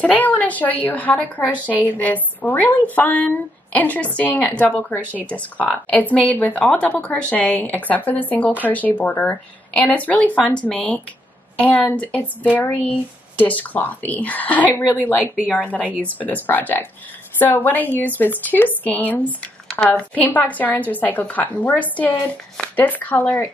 Today I want to show you how to crochet this really fun, interesting double crochet dishcloth. It's made with all double crochet except for the single crochet border and it's really fun to make and it's very dishclothy. I really like the yarn that I used for this project. So what I used was two skeins of Paintbox Yarns Recycled Cotton Worsted. This color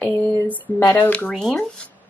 is Meadow Green,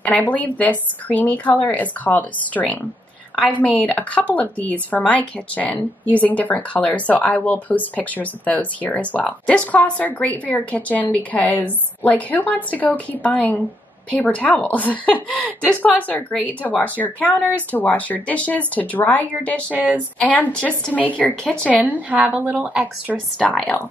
and I believe this creamy color is called String. I've made a couple of these for my kitchen using different colors, so I will post pictures of those here as well. Dishcloths are great for your kitchen because, like, who wants to go keep buying paper towels. Dishcloths are great to wash your counters, to wash your dishes, to dry your dishes, and just to make your kitchen have a little extra style.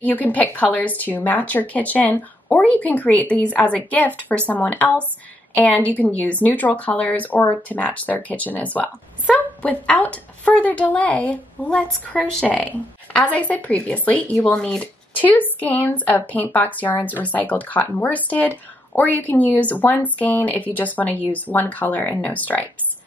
You can pick colors to match your kitchen, or you can create these as a gift for someone else and you can use neutral colors or to match their kitchen as well. So without further delay, let's crochet. As I said previously, you will need two skeins of Paintbox Yarns Recycled Cotton Worsted or you can use one skein if you just want to use one color and no stripes.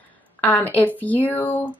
Um, if you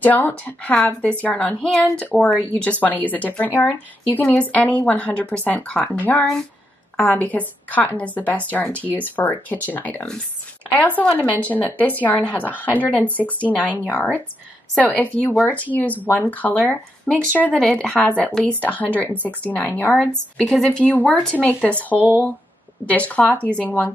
don't have this yarn on hand or you just want to use a different yarn, you can use any 100% cotton yarn uh, because cotton is the best yarn to use for kitchen items. I also want to mention that this yarn has 169 yards. So if you were to use one color, make sure that it has at least 169 yards because if you were to make this whole dishcloth using one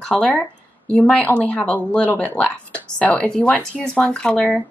color, you might only have a little bit left. So if you want to use one color,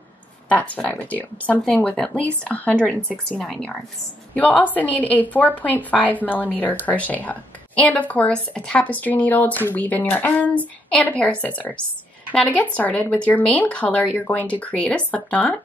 that's what I would do. Something with at least 169 yards. You will also need a 4.5 millimeter crochet hook. And of course, a tapestry needle to weave in your ends and a pair of scissors. Now to get started, with your main color, you're going to create a slip knot.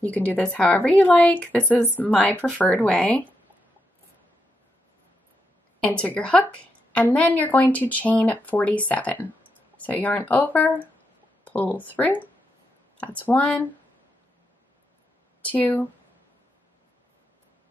You can do this however you like. This is my preferred way insert your hook, and then you're going to chain 47. So yarn over, pull through. That's one, two,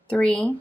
three,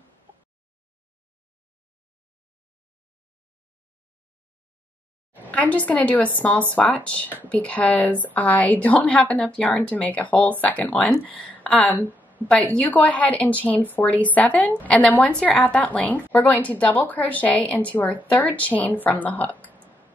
I'm just going to do a small swatch because I don't have enough yarn to make a whole second one. Um, but you go ahead and chain 47 and then once you're at that length we're going to double crochet into our third chain from the hook.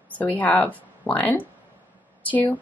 So we have one two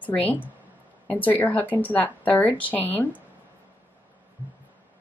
three. Insert your hook into that third chain.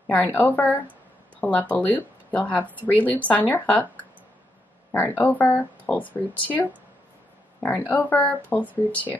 Yarn over pull up a loop. You'll have three loops on your hook. Yarn over pull through two yarn over pull through two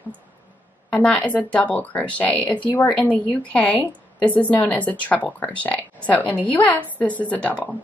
and that is a double crochet if you are in the UK this is known as a treble crochet. So in the US, this is a double.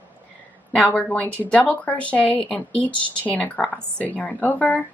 Now we're going to double crochet in each chain across. So yarn over,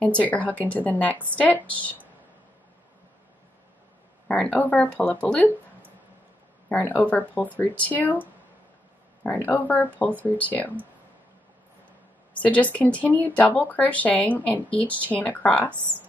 insert your hook into the next stitch, yarn over, pull up a loop, yarn over, pull through two, yarn over, pull through two. So just continue double crocheting in each chain across.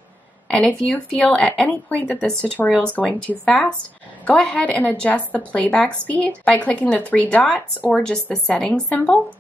And if you feel at any point that this tutorial is going too fast, go ahead and adjust the playback speed by clicking the three dots or just the settings symbol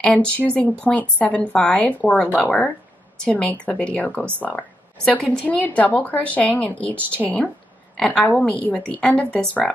and choosing 0.75 or lower to make the video go slower. So continue double crocheting in each chain and I will meet you at the end of this row.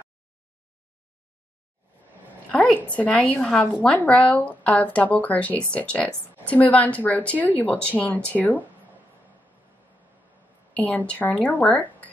Alright, so now you have one row of double crochet stitches. To move on to row two, you will chain two and turn your work.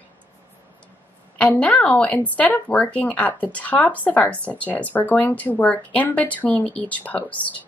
And now, instead of working at the tops of our stitches, we're going to work in between each post.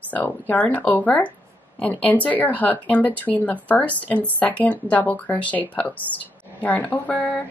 So yarn over and insert your hook in between the first and second double crochet post. Yarn over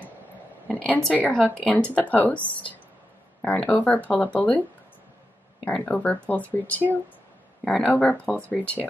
and insert your hook into the post. Yarn over, pull up a loop. Yarn over, pull through two. Yarn over, pull through two.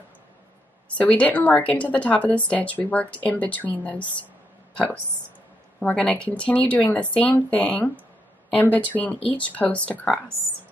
So we didn't work into the top of the stitch, we worked in between those posts. And we're going to continue doing the same thing in between each post across.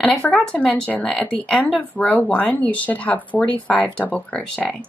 And I forgot to mention that at the end of row one, you should have 45 double crochet.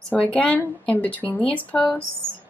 So again, in between these posts,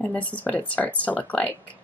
and this is what it starts to look like.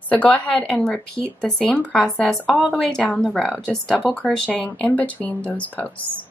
So go ahead and repeat the same process all the way down the row, just double crocheting in between those posts.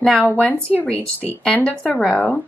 Now once you reach the end of the row,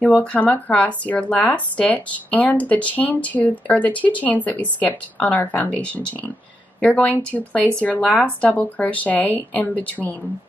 you will come across your last stitch and the chain two, or the two chains that we skipped on our foundation chain. You're going to place your last double crochet in between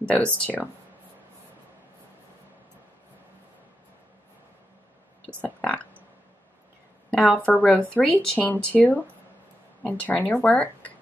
those two. Just like that. Now for row three, chain two and turn your work.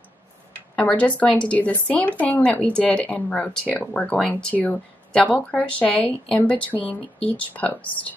And we're just going to do the same thing that we did in row two. We're going to double crochet in between each post,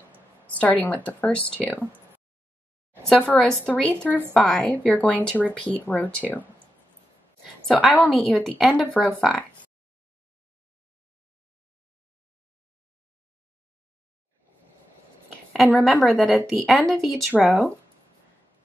starting with the first two. So for rows three through five, you're going to repeat row two. So I will meet you at the end of row five. And remember that at the end of each row,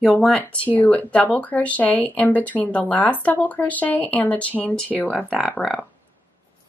you'll want to double crochet in between the last double crochet and the chain two of that row.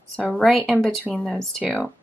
So right in between those two.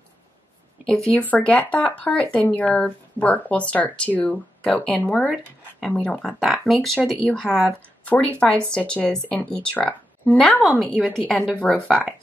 If you forget that part, then your work will start to go inward and we don't want that. Make sure that you have 45 stitches in each row. Now I'll meet you at the end of row five.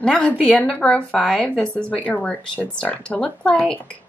Now at the end of row five, this is what your work should start to look like.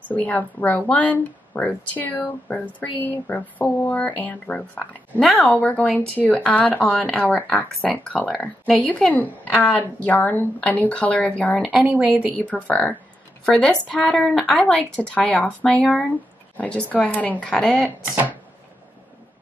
So we have row one, row two, row three, row four, and row five. Now we're going to add on our accent color. Now you can add yarn, a new color of yarn, any way that you prefer. For this pattern, I like to tie off my yarn. I just go ahead and cut it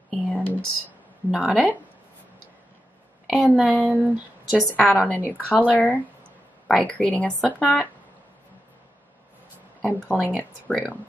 and knot it. And then just add on a new color by creating a slip knot and pulling it through.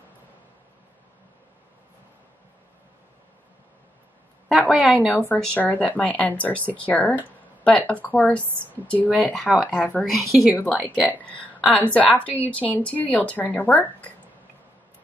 That way I know for sure that my ends are secure, but of course do it however you like it. Um, so after you chain two, you'll turn your work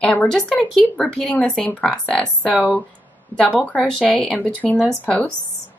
and we're just gonna keep repeating the same process. So double crochet in between those posts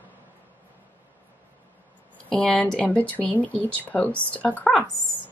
and in between each post across.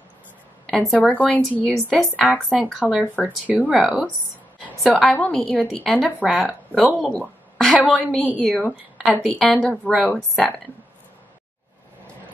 And so we're going to use this accent color for two rows. So I will meet you at the end of row, oh, I will meet you at the end of row seven.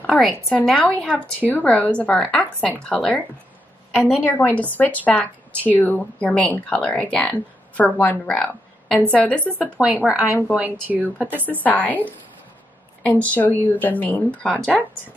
All right, so now we have two rows of our accent color, and then you're going to switch back to your main color again for one row. And so this is the point where I'm going to put this aside and show you the main project.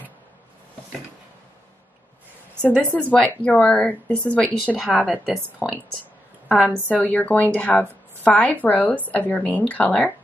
So this is what your this is what you should have at this point. Um, so you're going to have five rows of your main color,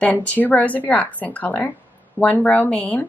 then two rows of your accent color, one row main,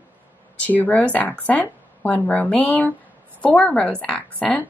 two rows accent, one row main, four rows accent,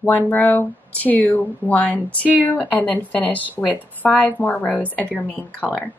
one row, two, one, two, and then finish with five more rows of your main color.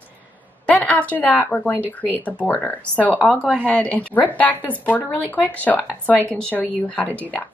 Then after that, we're going to create the border. So I'll go ahead and rip back this border really quick so I can show you how to do that.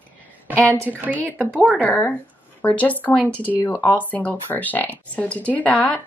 And to create the border, we're just going to do all single crochet. So to do that,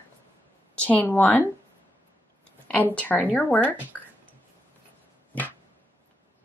chain one and turn your work.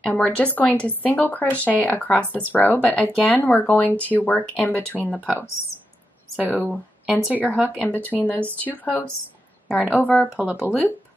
And we're just going to single crochet across this row, but again, we're going to work in between the posts. So insert your hook in between those two posts, yarn over, pull up a loop,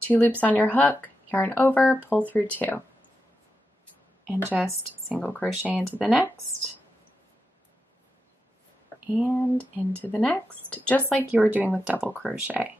two loops on your hook, yarn over, pull through two, and just single crochet into the next and into the next, just like you were doing with double crochet.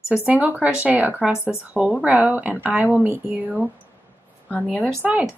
So single crochet across this whole row and I will meet you on the other side.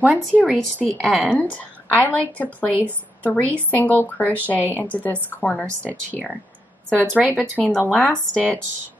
Once you reach the end, I like to place three single crochet into this corner stitch here. So it's right between the last stitch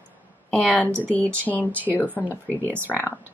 and the chain two from the previous round.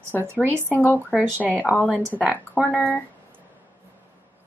So three single crochet all into that corner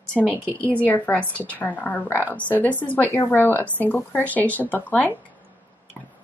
to make it easier for us to turn our row. So this is what your row of single crochet should look like.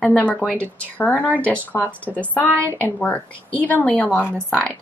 And then we're going to turn our dishcloth to the side and work evenly along the side.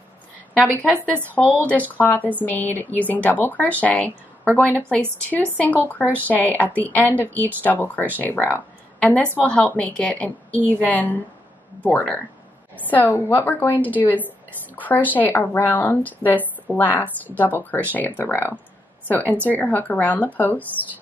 Now because this whole dishcloth is made using double crochet, we're going to place two single crochet at the end of each double crochet row. And this will help make it an even border. So what we're going to do is crochet around this last double crochet of the row. So insert your hook around the post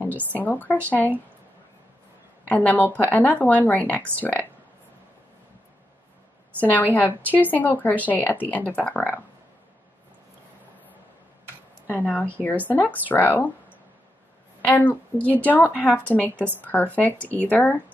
and just single crochet and then we'll put another one right next to it. So now we have two single crochet at the end of that row. And now here's the next row. And you don't have to make this perfect either.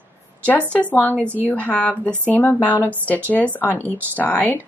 Just as long as you have the same amount of stitches on each side,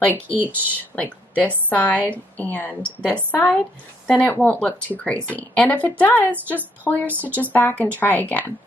like each, like this side and this side, then it won't look too crazy. And if it does, just pull your stitches back and try again.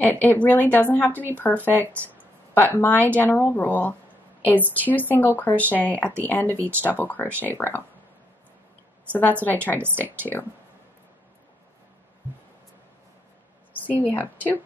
It, it really doesn't have to be perfect, but my general rule is two single crochet at the end of each double crochet row. So that's what I try to stick to. See, we have two,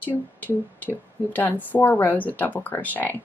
two, two, two. We've done four rows of double crochet.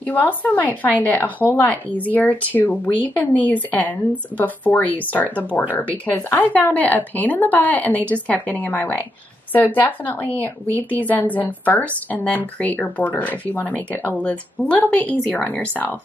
You also might find it a whole lot easier to weave in these ends before you start the border because I found it a pain in the butt and they just kept getting in my way. So definitely weave these ends in first and then create your border if you want to make it a li little bit easier on yourself.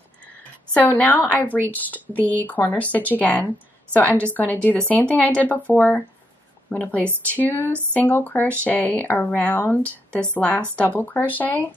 So now I've reached the corner stitch again. So I'm just going to do the same thing I did before. I'm going to place two single crochet around this last double crochet.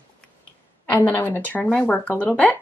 And then I'm going to turn my work a little bit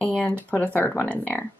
and put a third one in there.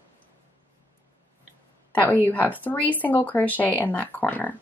That way you have three single crochet in that corner.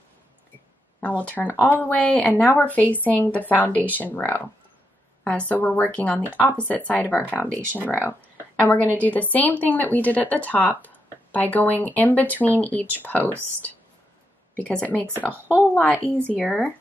Now we'll turn all the way and now we're facing the foundation row. Uh, so we're working on the opposite side of our foundation row. And we're going to do the same thing that we did at the top by going in between each post because it makes it a whole lot easier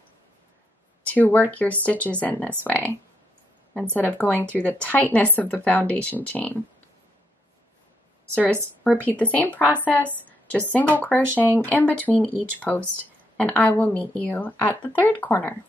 to work your stitches in this way instead of going through the tightness of the foundation chain. So repeat the same process, just single crocheting in between each post and I will meet you at the third corner.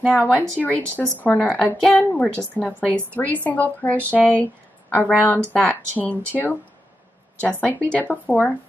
Now once you reach this corner again, we're just going to place three single crochet around that chain two, just like we did before.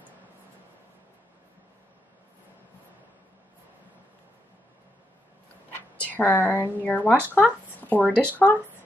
Turn your washcloth or dishcloth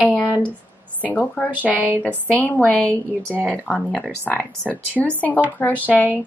and single crochet the same way you did on the other side. So two single crochet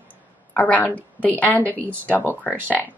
around the end of each double crochet.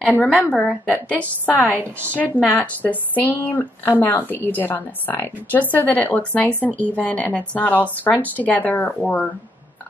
And remember that this side should match the same amount that you did on this side, just so that it looks nice and even and it's not all scrunched together or,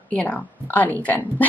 you know, uneven.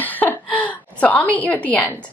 so I'll meet you at the end.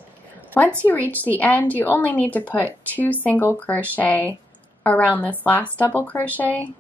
Once you reach the end, you only need to put two single crochet around this last double crochet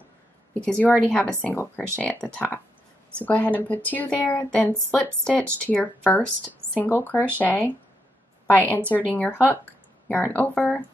because you already have a single crochet at the top. So go ahead and put two there, then slip stitch to your first single crochet by inserting your hook, yarn over,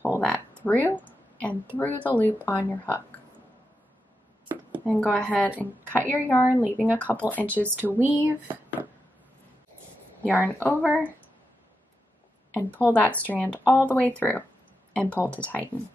pull that through and through the loop on your hook. Then go ahead and cut your yarn, leaving a couple inches to weave. Yarn over and pull that strand all the way through and pull to tighten.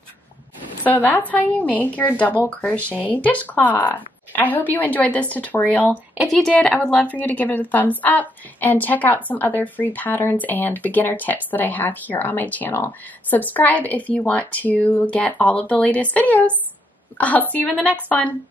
So that's how you make your double crochet dishcloth. I hope you enjoyed this tutorial. If you did, I would love for you to give it a thumbs up and check out some other free patterns and beginner tips that I have here on my channel. Subscribe if you want to get all of the latest videos. I'll see you in the next one.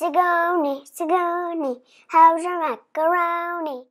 Sigoni, Sigoni, how's your macaroni?